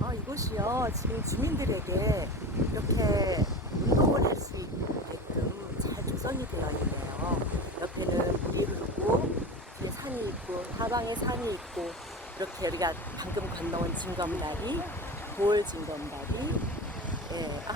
어, 이곳이요. 지금 주민들에게 이렇게 운동을 할 수 있게끔 잘 조성이 되어 있네요. 옆에는 물이 흐르고, 뒤에 산이 있고, 사방에 산이 있고, 이렇게 우리가 방금 건너온 징검다리, 돌 징검다리, 예, 아,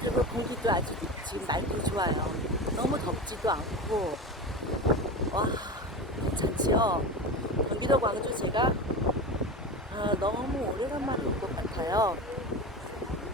그리고 공기도 아주 지금 맑고 좋아요. 너무 덥지도 않고, 와, 괜찮지요? 경기도 광주 제가 아, 너무 오래간만에 온 것 같아요.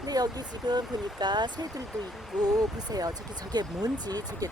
근데 여기 지금 보니까 새들도 있고, 보세요. 저기, 저게 뭔지, 저게,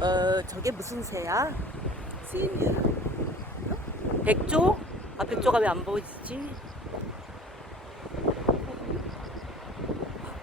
어, 저게 무슨 새야? 새입니다. 백조? 아, 백조가 왜 안 보이지?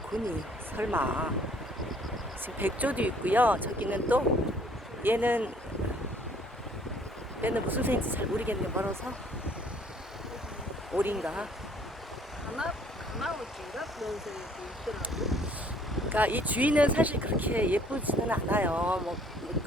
군이, 설마. 지금 백조도 있고요. 저기는 또, 얘는, 얘는 무슨 새인지 잘 모르겠네, 멀어서. 오리인가? 가마 가마우지인가 그런 소리도 있더라고. 그러니까 이 주위는 사실 그렇게 예쁘지는 않아요. 뭐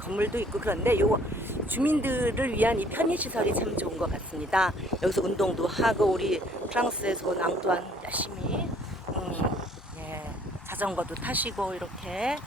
건물도 있고 그런데 요 주민들을 위한 이 편의 시설이 참 좋은 것 같습니다. 여기서 운동도 하고 우리 프랑스에서 온 앙뚜안 열심히 음, 예, 자전거도 타시고 이렇게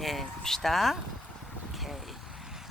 예 봅시다. 오케이.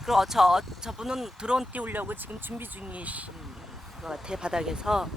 그리고 저 저분은 드론 띄우려고 지금 준비 중이신 것 같아 바닥에서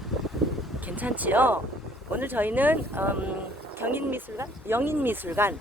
괜찮지요? 오늘 저희는 음, 경인미술관, 영인미술관,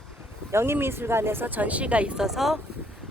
영인미술관에서 전시가 있어서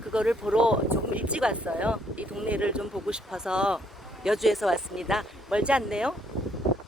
그거를 보러 조금 일찍 왔어요. 이 동네를 좀 보고 싶어서 여주에서 왔습니다. 멀지 않네요.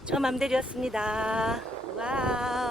저 맘대로였습니다. 와우.